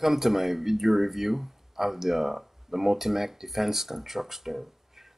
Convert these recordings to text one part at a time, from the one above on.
Come to my video review of the the Multimac Defense Constructor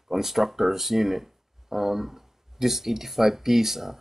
Constructors Unit. Um, this 85 piece uh,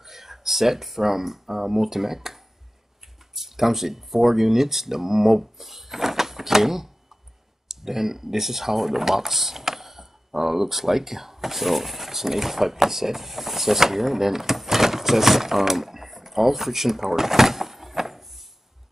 set from uh, Multimac comes with four units. The mob, King. Then this is how the box uh, looks like. So it's an 85 piece set. It says here. Then it says um, all friction powered.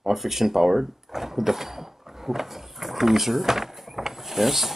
All friction powered with the cruiser. Yes.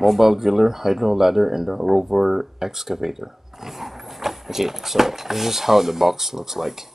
Mobile driller, hydro ladder, and the rover excavator. Okay, so this is how the box looks like.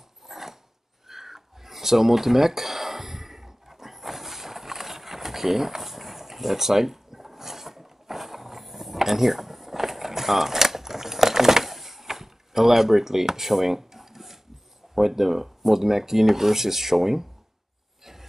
So Multimac. Okay, that side. And here. Ah. Elaborately showing what the Multimac universe is showing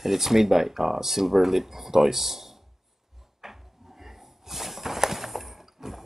and it's made by uh, Silverlit Toys.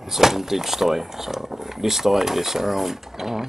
It's a vintage toy, so this toy is around uh,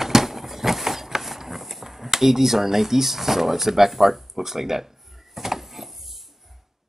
80s or 90s, so it's the back part, looks like that.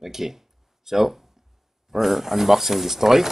Okay, so we're unboxing this toy,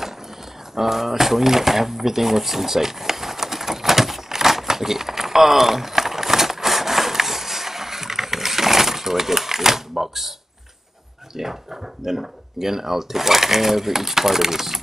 uh, showing you everything what's inside. Okay, uh, so I get this box. Yeah, then again I'll take out every each part of this.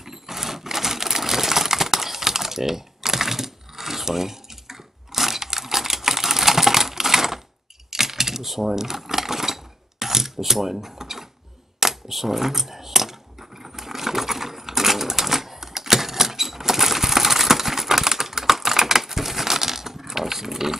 Okay, this one, this one, this one, this one. Possibly,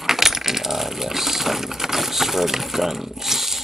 uh, yes, some extra guns.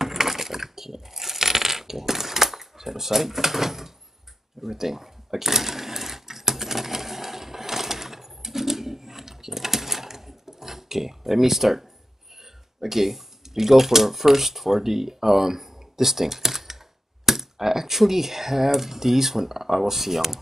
Okay, okay, set aside everything. Okay. Okay. Okay, let me start. Okay, we go for first for the um this thing. I actually have these when I was young.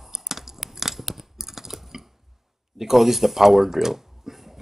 They call this the power drill,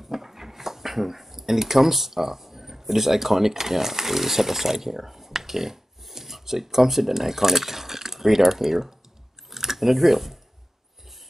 and it comes uh with this iconic yeah we set aside here. Okay, so it comes with an iconic radar here and a drill.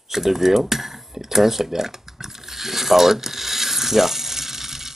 So the drill it turns like that. It's powered. Yeah,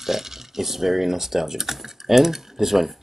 that is very nostalgic. And this one,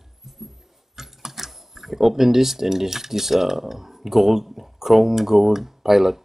you open this, and this this uh gold chrome gold pilot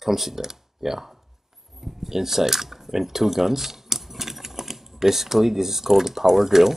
comes with that. Yeah, inside and two guns. Basically, this is called the power drill.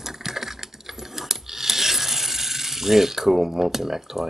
Really cool multi-mac toy.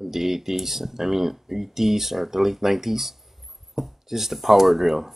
The 80s, I mean 80s or the late 90s. This is the power drill.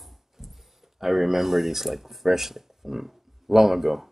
I remember this like freshly from long ago.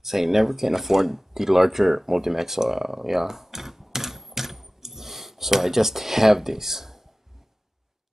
So I never can afford the larger Multimacs, so uh, yeah. So I just have this.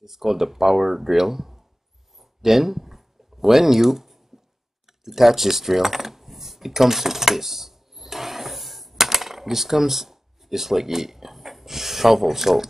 It's called the power drill. Then, when you detach this drill, it comes with this. This comes, it's like a shovel. So,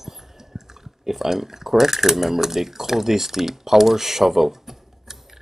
if I'm correct to remember, they call this the power shovel.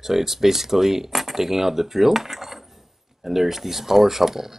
So it's basically taking out the drill, and there's this power shovel.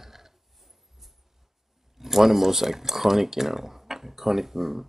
One of the most iconic, you know, iconic mm,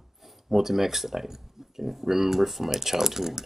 Multimacs that I can remember from my childhood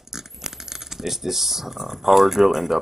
is this uh, power drill and the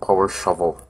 power shovel.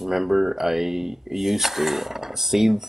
Remember, I used to uh, save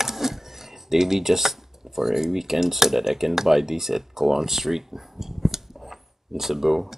daily just for a weekend so that I can buy these at Colon Street in Cebu,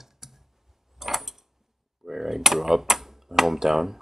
where I grew up, my hometown.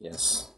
Yes,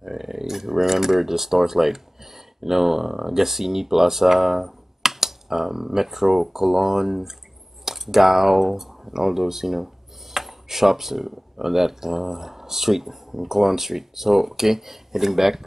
I remember the stores like, you know, uh, Gaisano Plaza, um, Metro Colon, Gao, and all those, you know, shops uh, on that uh, street, in Colon Street. So, okay, heading back.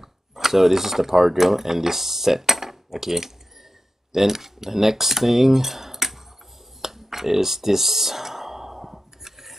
So, this is the power drill and this set. Okay, then the next thing is this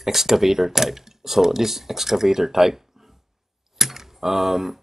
excavator type. So, this excavator type, um,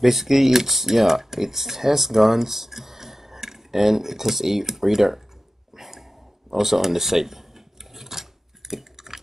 basically, it's yeah, it has guns and it has a radar also on the side.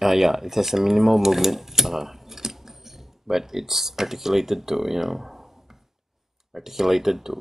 Uh, yeah, it has a minimal movement. Uh, but it's articulated to you know articulated to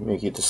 make it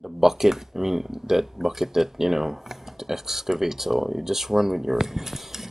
the bucket I mean that bucket that you know to excavate so you just run with your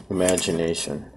imagination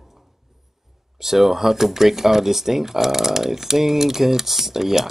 so how to break out this thing uh, I think it's yeah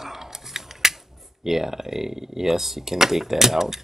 yeah yes you can take that out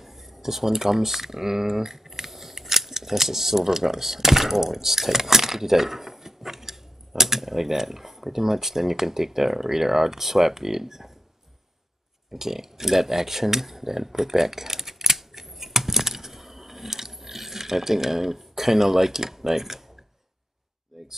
this one comes it has a silver guns oh it's tight. Pretty tight. Okay, like that. Pretty much then you can take the reader out swap it okay that action then put back. I think I kind of like it like, like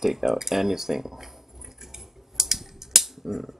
take out anything. Mm.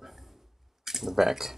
the back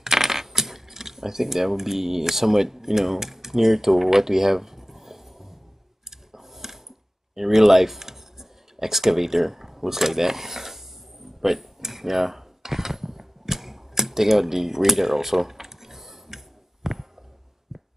I think that would be somewhat you know near to what we have in real life excavator looks like that. But yeah. Take out the reader also.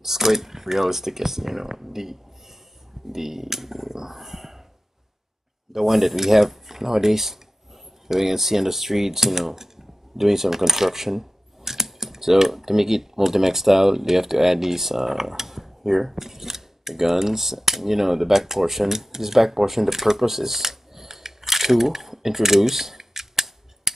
It's quite realistic as you know the the the one that we have nowadays. You can see on the streets you know doing some construction so to make it multi-mac style you have to add these uh, here the guns you know the back portion this back portion the purpose is to introduce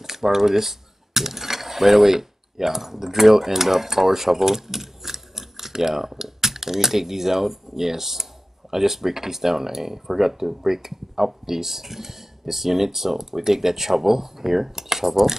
Let's borrow this. By the way, yeah, the drill and the power shovel. Yeah, when we take these out, yes, I just break these down. I forgot to break up these this unit, so we take that shovel here, shovel,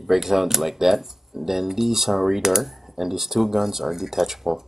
breaks out like that. Then these are reader, and these two guns are detachable,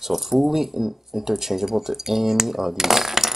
so fully in interchangeable to any of these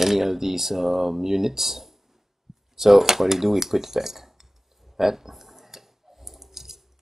any of these um, units. So what do we do? We put back. That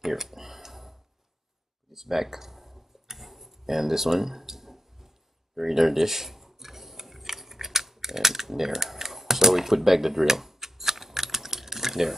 here. It's back. And this one. Reader dish. And there. So we put back the drill. There.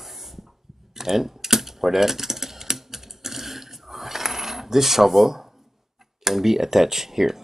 And for that. This shovel can be attached here.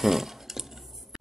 Hmm.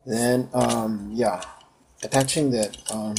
then um yeah attaching that um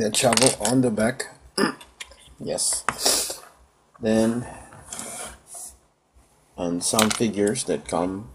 that shovel on the back. Yes. Then and some figures that come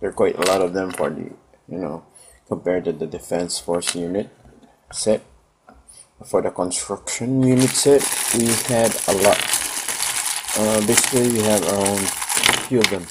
there are quite a lot of them for the you know compared to the defense force unit set for the construction unit set we had a lot. Uh, basically we have around a few of them.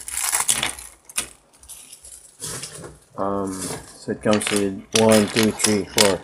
Um, so it comes with one two three four.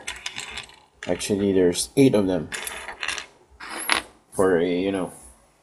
Actually there's eight of them. For a you know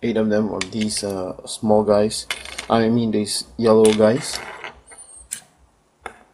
eight of them of these uh, small guys. I mean these yellow guys.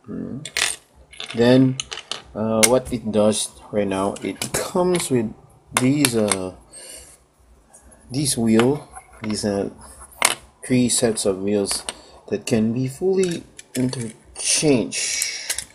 Hmm. then uh, what it does right now it comes with these uh, these wheel these uh, three sets of wheels that can be fully interchanged.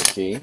Okay.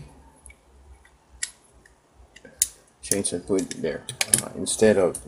Change and put there. Uh, instead of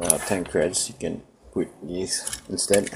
uh, tank treads you can put these instead.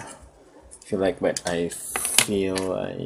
If you like but I feel I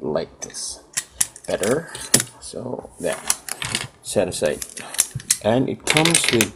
like this better. So that set aside. And it comes with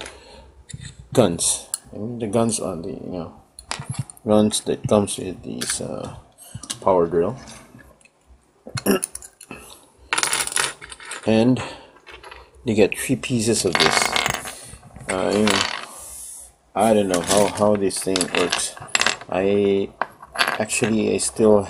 guns. I mean the guns on the you know guns that comes with these uh, power drill. And you get three pieces of this. Uh, you know, I don't know how, how this thing works. I actually I still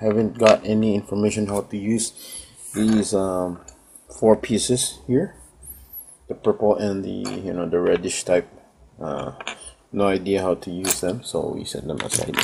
haven't got any information how to use these um, four pieces here the purple and the you know the reddish type uh, no idea how to use them so we set them aside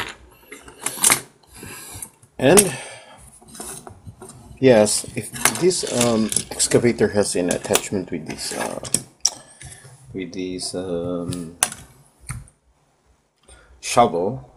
and Yes, if this um, excavator has an attachment with this uh, with this um, shovel,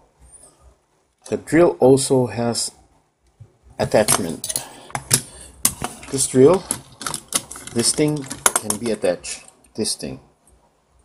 the drill also has attachment. This drill, this thing can be attached. This thing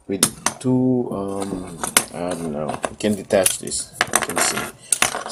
with two um, I don't know. You can detach this. You can see.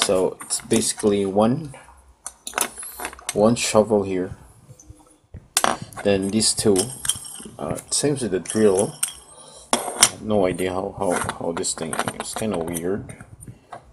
So it's basically one one shovel here then these two uh, same with the drill no idea how, how, how this thing is kind of weird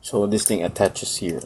so this thing attaches here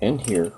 and here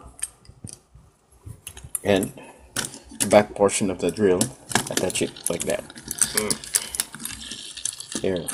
and back portion of the drill attach it like that. Here.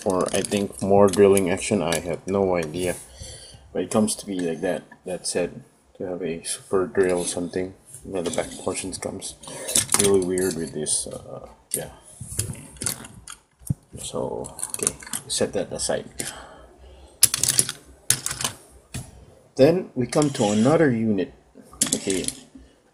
For I think more drilling action I have no idea. But it comes to be like that that said to have a super drill or something where the back portions comes. Really weird with this uh, yeah. So okay set that aside. Then we come to another unit okay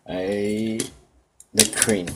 I the crane.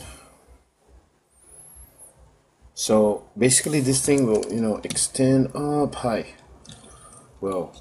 So basically this thing will you know extend up high. Well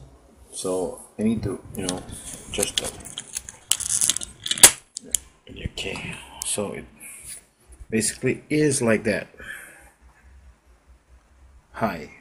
so I need to you know that okay. So it basically is like that. High.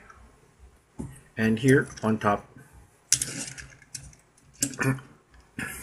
And here on top.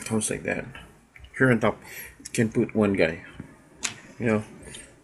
Comes like that here on top you can put one guy. You know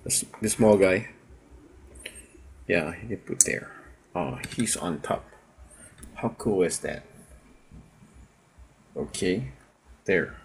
the small guy. Yeah you put there. Oh he's on top. How cool is that? Okay there.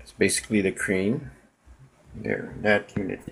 It's basically the crane. There that unit.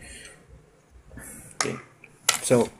Okay. So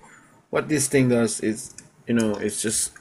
what this thing does is you know it's just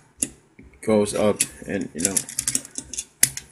goes up and you know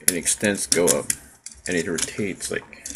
it extends go up and it rotates like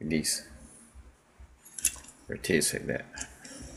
these. Rotates like that.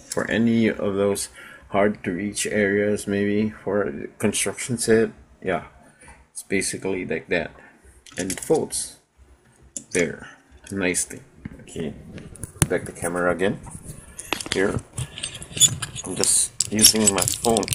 For any of those hard to reach areas maybe for construction set yeah. It's basically like that. And it folds. There. Nice thing. Okay. Back the camera again. Here. I'm just using my phone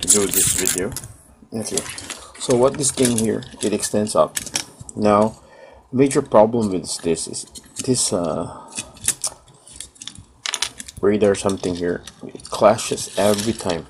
to do this video. Okay. So what this thing here it extends up now major problem with this is this uh radar something here it clashes every time.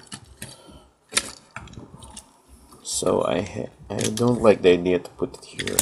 So I I don't like the idea to put it here.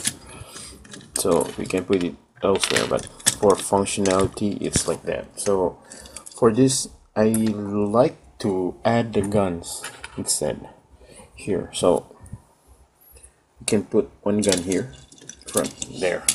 So we can put it elsewhere but for functionality it's like that. So for this I like to add the guns instead here. So you can put one gun here front there.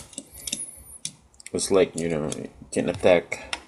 It's like you know you can attack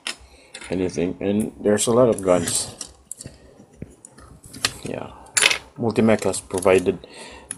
anything. And there's a lot of guns. Yeah. Multimac has provided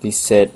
this set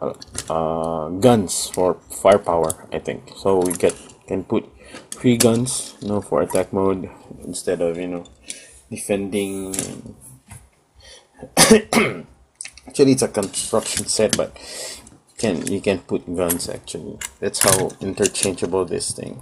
uh, uh, guns for firepower I think. So we get can put three guns you know for attack mode instead of you know defending. Actually it's a construction set but can you can put guns actually. That's how interchangeable this thing.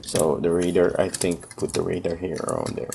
So the radar I think put the radar here around there.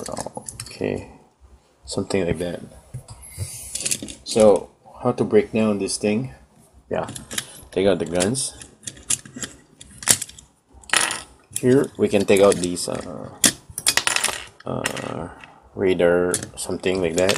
Okay. Something like that. So how to break down this thing? Yeah. Take out the guns. Here we can take out these uh, uh, radar something like that.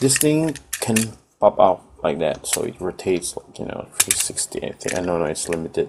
This thing can pop out like that. So it rotates like you know 360 I think I know it's limited.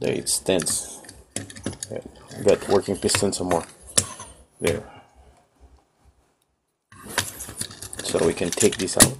There, the extends got working piston some more. There. So we can take this out.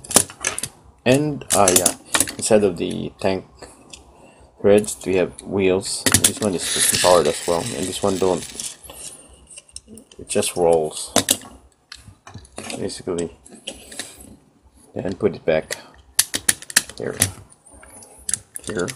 And uh, yeah inside of the tank threads we have wheels. This one is powered as well. And this one don't. It just rolls basically and put it back here here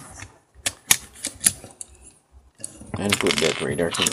and put that radar here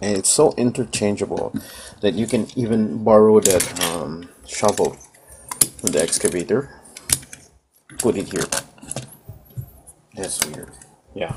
and it's so interchangeable that you can even borrow that um, shovel from the excavator put it here that's weird. Yeah.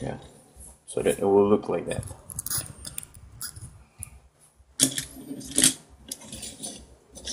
Yeah. So that it will look like that.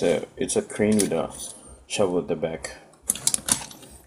So it's a crane with a shovel at the back.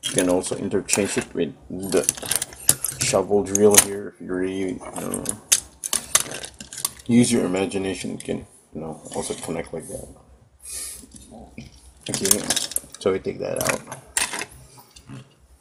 You can also interchange it with the shovel drill here if you really use your imagination you can you know also connect like that. Okay so we take that out.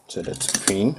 So that's green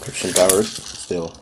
friction towers still.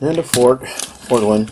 And the fourth fourth one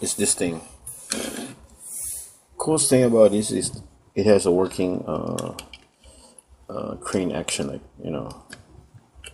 is this thing coolest thing about this is it has a working uh, uh, crane action like you know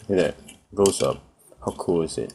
that goes up. How cool is it?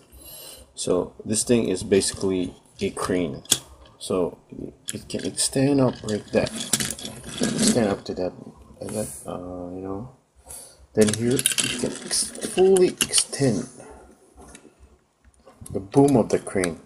So this thing is basically a crane. So it can extend up like that. Extend up to that like that uh, you know. Then here you can ex fully extend the boom of the crane.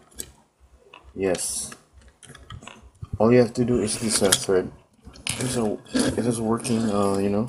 Yes all you have to do is this uh, thread this is, working uh, you know?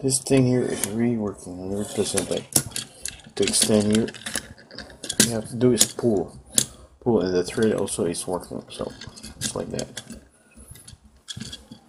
This thing here is really working 100% like to extend here. You have to do is pull pull and the thread also is working so just like that.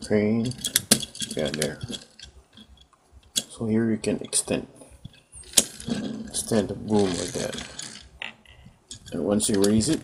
Crane yeah there. So here you can extend extend the boom like that. And once you raise it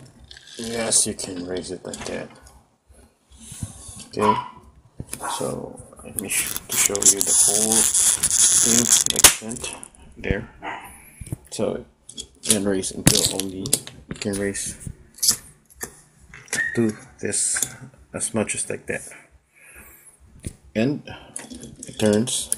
yes you can raise it like that okay so let me sh to show you the whole thing extent there. So can raise until only you can raise to this as much as like that. And it turns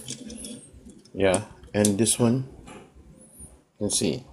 yeah and this one you can see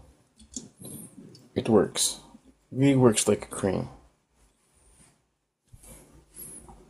it works. It really works like a crane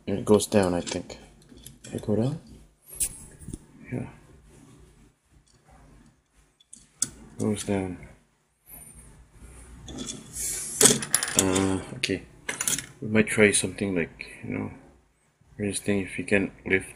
and it goes down I think. It go down? Yeah. Goes down. Uh, okay. We might try something like you know this thing if you can lift.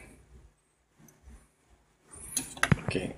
Okay.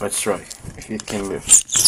Let's try. If you can lift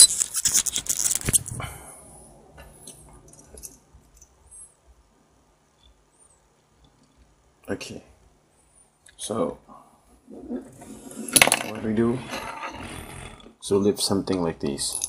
okay. So what do we do? So lift something like this.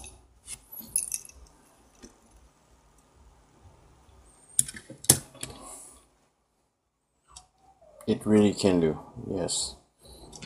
It really can do yes.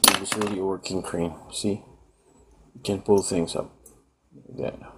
It is really working crane see? You can pull things up like that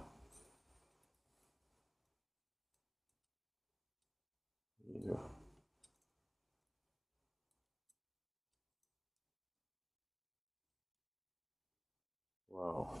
Oh. Wow,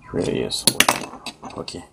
it really is working. Okay,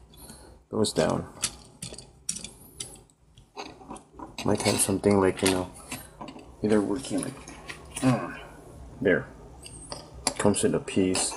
goes down. Might have something like you know, either working like there. Comes in a piece.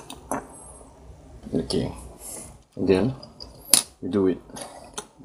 Okay, again, you do it.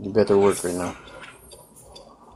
You better work right now.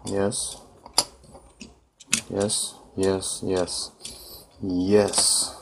Yes. Yes. Yes. Yes. Yes.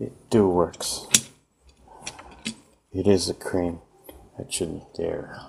It do works. It is a crane. Actually, there.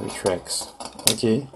Retracts. Okay.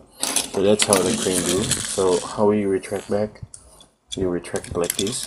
So that's how the crane do. So how you retract back? You retract like this.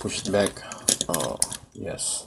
Push it back. Oh, yes.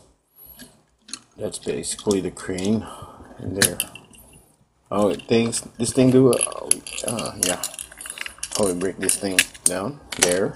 That's basically the crane. And there. Oh, it thinks this thing do. Uh, uh, yeah how we break this thing down. There.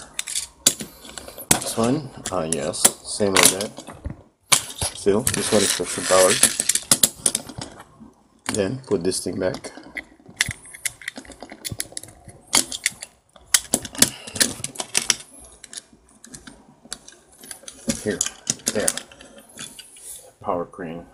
This one ah uh, yes. Same like that. Still this one is pressure powered then put this thing back. Here. There. Power crane.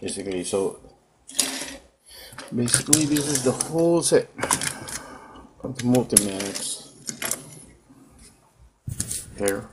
Basically so basically this is the whole set of the Multimacs there.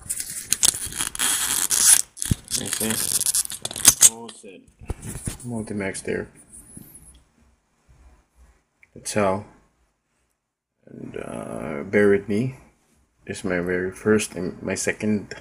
Okay, all set. Multimacs there. That's how. And uh, bear with me. This is my very first and my second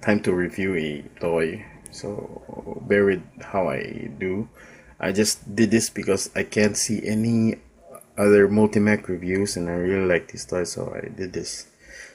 time to review a toy. So bear with how I do. I just did this because I can't see any other multi-Mac reviews and I really like this toy so I did this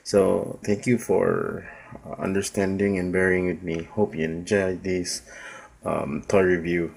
so thank you for understanding and bearing with me hope you enjoyed this um, toy review.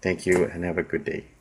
Thank you and have a good day.